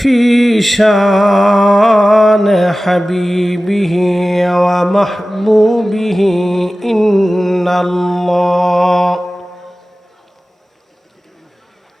في شان حبيبه ومحبوبه إن الله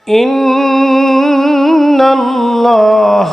إن الله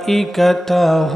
وملائكته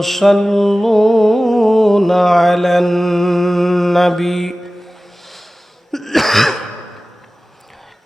يصلون على النبي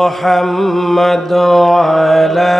محمد وعلى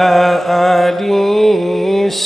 آل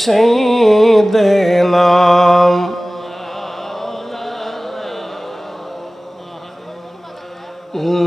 سيدنا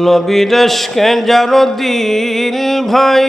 নবীরসকে যার দিল ভাই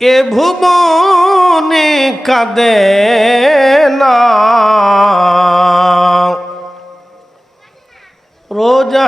এ ভুবনে কাঁদে না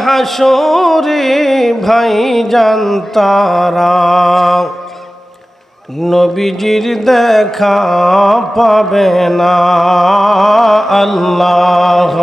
হাসরে ভাই জানতারা নবীজির দেখা পাবে না। আল্লাহ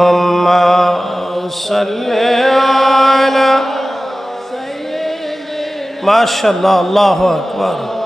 মাশাল্লাহ আল্লাহ আকবর।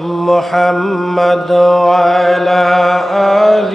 محمد وعلى آل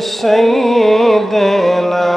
سيدنا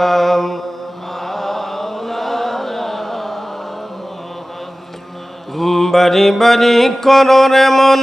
বাড়ি বাড়ি করর এমন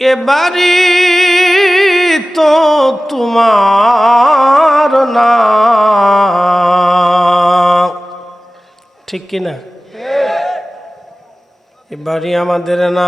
এ বাড়ি তো তোমার না ঠিক কিনা বাড়ি আমাদের না,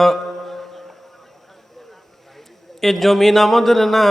এ জমিন আমাদের না,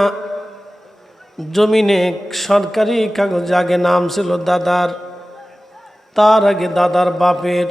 জমিনে সরকারি কাগজ আগে নাম ছিল দাদার, তার আগে দাদার বাপের,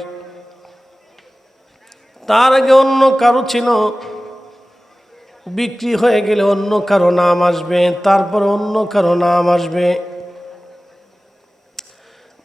তার আগে অন্য কারও ছিল, বিক্রি হয়ে গেলে অন্য কারও নাম আসবে, তারপর অন্য কারও নাম আসবে।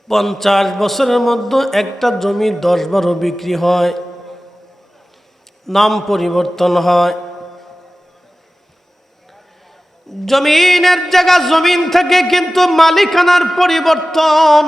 পঞ্চাশ বছরের মধ্যে একটা জমি দশ বারো বিক্রি হয়। নাম পরিবর্তন হয়। জমিনের জায়গা জমিন থেকে কিন্তু মালিকানার পরিবর্তন।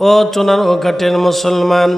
ও চোনার ও ঘাটের মুসলমান,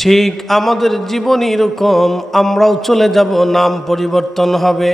ঠিক আমাদের জীবন এরকম, আমরাও চলে যাব, নাম পরিবর্তন হবে।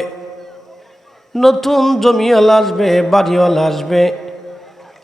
নতুন জমিওয়ালা আসবে, বাড়িওয়ালা আসবে।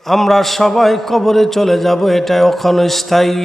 আমরা সবাই কবরে চলে যাব এটা অক্ষণস্থায়ী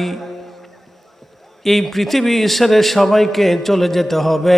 এই পৃথিবী ছেড়ে সবাইকে চলে যেতে হবে।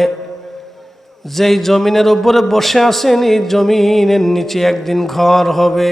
যেই জমিনের উপরে বসে আছেন, এই জমিনের নিচে একদিন ঘর হবে।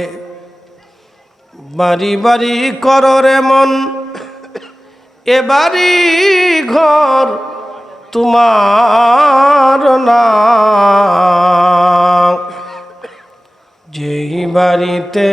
বাড়ি বাড়ি করর এমন, এ বাড়ি ঘর তোমার না। যেই বাড়িতে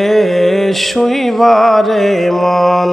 শুইবারে মন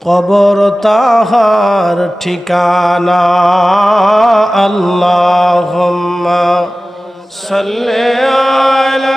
কবর তাহার ঠিকানা আল্লাহ সাল্লে আলা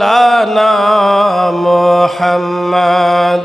লানা মোহাম্মদ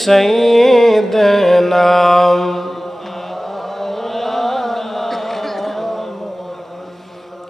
সৈদনা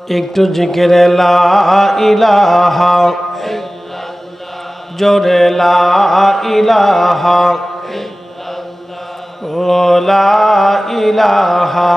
একটু জিকিরে লা ইলাহা জোরে লা ইলাহা ও লা ইলাহা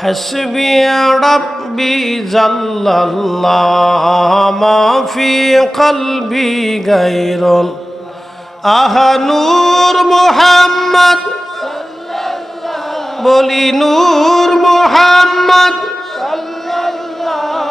حسبي ربي جل الله ما في قلبي غير আহ নূর মোহাম্মদ বলি নূর মোহাম্মদ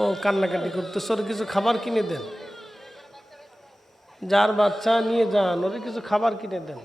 ও কান্নাকাটি করতেছ, ওর কিছু খাবার কিনে দেন। যার বাচ্চা নিয়ে যান, ওর কিছু খাবার কিনে দেন।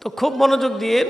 তো খুব মনোযোগ দিয়ে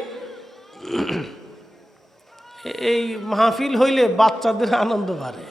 এই মাহফিল হইলে বাচ্চাদের আনন্দ বাড়ে।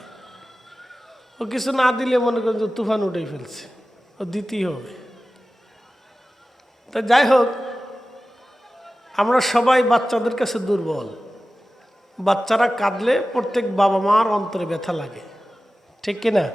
ও কিছু না দিলে মনে করেন যে তুফান উঠে ফেলছে, ও দিতেই হবে। তো যাই হোক, আমরা সবাই বাচ্চাদের কাছে দুর্বল। বাচ্চারা কাঁদলে প্রত্যেক বাবা মার অন্তরে ব্যথা লাগে। ঠিক কিনা?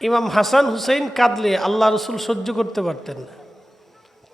ইমাম হাসান হুসেইন কাঁদলে আল্লাহ রসুল সহ্য করতে পারতেন না।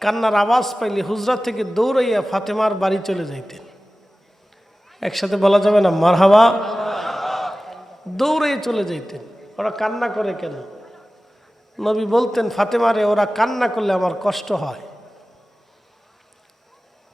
কান্নার আওয়াজ পাইলে হুজরা থেকে দৌড়াইয়া ফাতেমার বাড়ি চলে যাইতেন। একসাথে বলা যাবে না, মারহাবা? দৌড়ে চলে যাইতেন। ওরা কান্না করে কেন? নবী বলতেন, ফাতেমারে, ওরা কান্না করলে আমার কষ্ট হয়।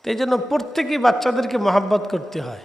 এই জন্য প্রত্যেকেই বাচ্চাদেরকে মহাব্বত করতে হয়।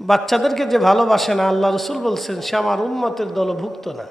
বাচ্চাদেরকে যে ভালোবাসে না, আল্লাহ রসুল বলছেন, সে আমার উন্মতের দলভুক্ত না।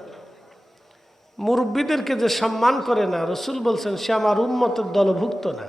মুরব্বীদেরকে যে সম্মান করে না, রসুল বলছেন, সে আমার উন্মতের দলভুক্ত না।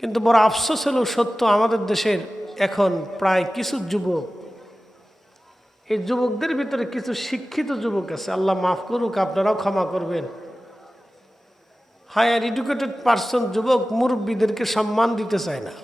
কিন্তু বড় আফসোস হলেও সত্য, আমাদের দেশের এখন প্রায় কিছু যুবক, এই যুবকদের ভিতরে কিছু শিক্ষিত যুবক আছে। আল্লাহ মাফ করুক, আপনারাও ক্ষমা করবেন। হায়ার এডুকেটেড পার্সন যুবক মুরব্বীদেরকে সম্মান দিতে চায় না।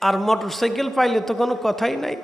আর মোটর সাইকেল পাইলে তো কোনো কথাই নাই।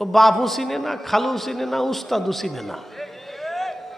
ও বাপও চিনে না খালু চিনে না, উস্তাদও চিনে না।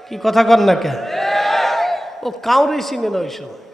কি কথা কর না কেন? ও কাউরেই চিনে না ওই সময়।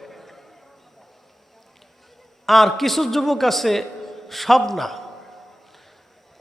আর কিছু যুবক আছে, সব না।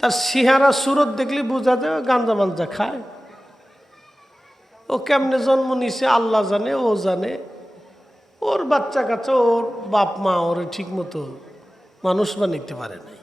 তার সিহারা সুরত দেখলে বোঝা যায় গাঞ্জা মাঞ্জা খায়। ও কেমনে জন্ম নিছে, আল্লাহ জানে, ও জানে। ওর বাচ্চা কাচ্চা, ওর বাপ মা ওর ঠিক মতো মানুষ বানাইতে পারে নাই।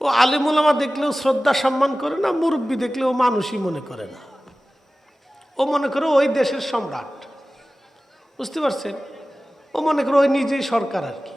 ও আলিমুলামা দেখলেও শ্রদ্ধা সম্মান করে না, মুরব্বী দেখলেও মানুষই মনে করে না। ও মনে করে ওই দেশের সম্রাট। বুঝতে পারছেন? ও মনে করে ওই নিজেই সরকার আর কি।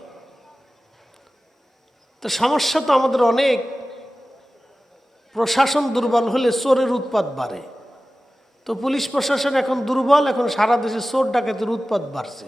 তো সমস্যা তো আমাদের অনেক। প্রশাসন দুর্বল হলে চোরের উৎপাত বাড়ে। তো পুলিশ প্রশাসন এখন দুর্বল, এখন সারা দেশে চোর ডাকাতির উৎপাত বাড়ছে।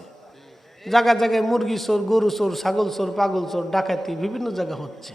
জায়গায় জায়গায় মুরগি চোর, গরু চোর, ছাগল চোর, পাগল চোর, ডাকাতি বিভিন্ন জায়গা হচ্ছে।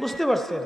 বুঝতে পারছেন?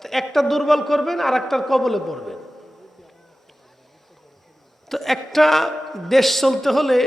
তো একটা দুর্বল করবেন আর একটার কবলে পড়বেন। তো একটা দেশ চলতে হলে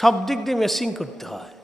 সব দিক দিয়ে মেসিং করতে হয়।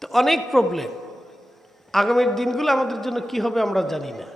তো অনেক প্রবলেম আগামীর দিনগুলো আমাদের জন্য কি হবে আমরা জানি না।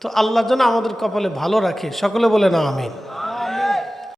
তো আল্লাহ যেন আমাদের কপালে ভালো রাখে। সকলে বলে না আমিন।